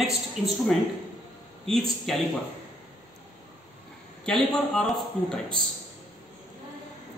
next instrument is caliper. Caliper are of two types.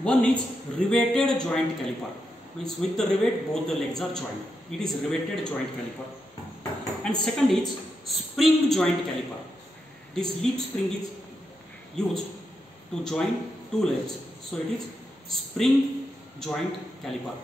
One is riveted joint caliper, means with the rivet both the legs are joined. It is riveted joint caliper. And second is spring joint caliper. This leaf spring is used to join two legs. So it is spring joint caliper.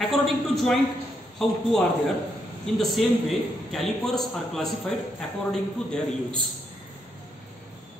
According to joint, how two are there? In the same way, calipers are classified according to their use.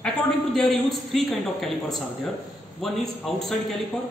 According to their use, three kind of calipers are there. One is outside caliper,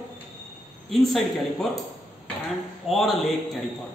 inside caliper and odd leg caliper.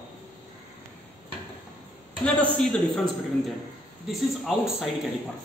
Let us see the difference between them. This is outside caliper.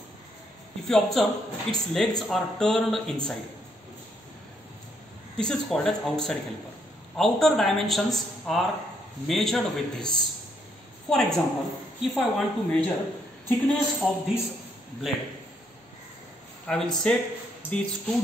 If you observe, its legs are turned inside. This is called as outside caliper. Outer dimensions are measured with this. For example, if I want to measure thickness of this blade, I will set these two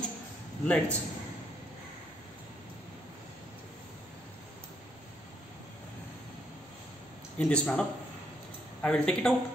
legs in this manner. I will take it out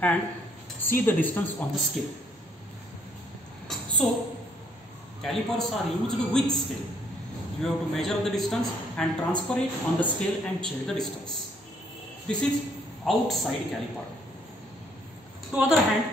and see the distance on the scale. So, calipers are used with scale. You have to measure the distance and transfer it on the scale and check the distance. This is outside caliper. To other hand,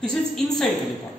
this is inside caliper.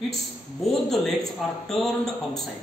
Its both the legs are turned outside.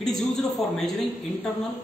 It is used for measuring internal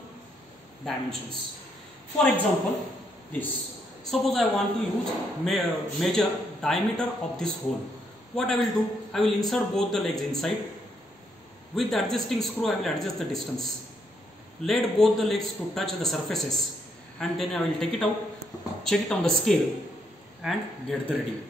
dimensions. For example, this. Suppose I want to use me measure diameter of this hole. What I will do? I will insert both the legs inside. With the adjusting screw, I will adjust the distance. Let both the legs to touch the surfaces and then I will take it out, check it on the scale and get the reading.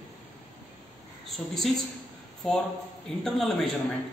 So this is for internal measurement.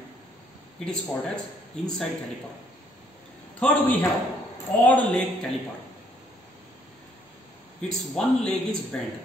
It is called as inside caliper. Third we have odd leg caliper. Its one leg is bent.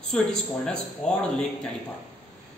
So it is called as odd leg caliper.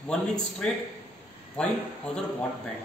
One is straight while other got bent.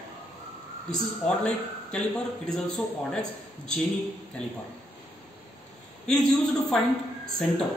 This is odd leg caliper. It is also called as Jenny caliper. It is used to find center.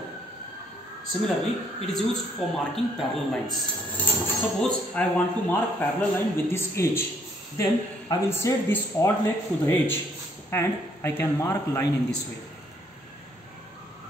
Similarly, it is used for marking parallel lines. Suppose I want to mark parallel line with this edge. Then I will set this odd leg to the edge and I can mark line in this way.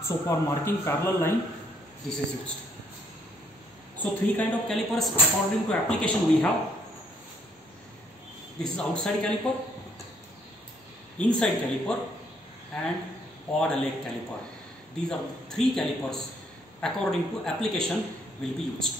So for marking parallel line, this is used. So three kind of calipers according to application we have. This is outside caliper, inside caliper and odd leg caliper. These are three calipers according to application will be used.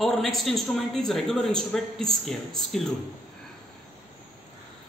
Our next instrument is regular instrument is scale, steel rule.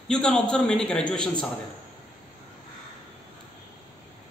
You can observe many graduations are there.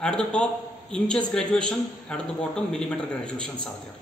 At the top inches graduation, at the bottom millimeter graduations are there.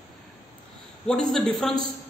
What is the difference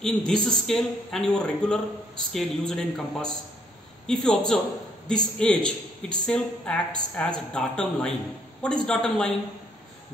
in this scale and your regular scale used in compass? If you observe, this edge itself acts as a datum line. What is datum line?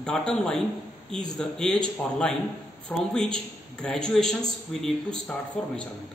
Datum line is the edge or line from which graduations we need to start for measurement.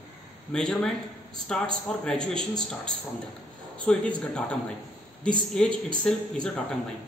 Measurement starts or graduation starts from that. So it is the datum line. This edge itself is a datum line.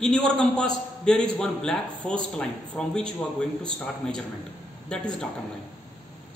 In your compass, there is one black first line from which you are going to start measurement. That is datum line.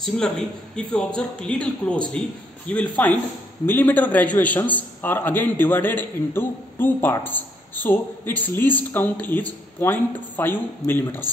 Similarly, if you observe little closely, you will find millimeter graduations are again divided into two parts. So its least count is 0.5 millimeters.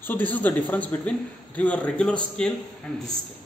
So this is the difference between your regular scale and this scale.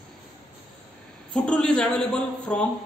Foot rule is available from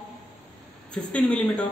15 millimeter,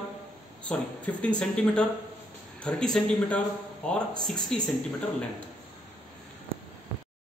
sorry 15 centimeter, 30 centimeter or 60 centimeter length.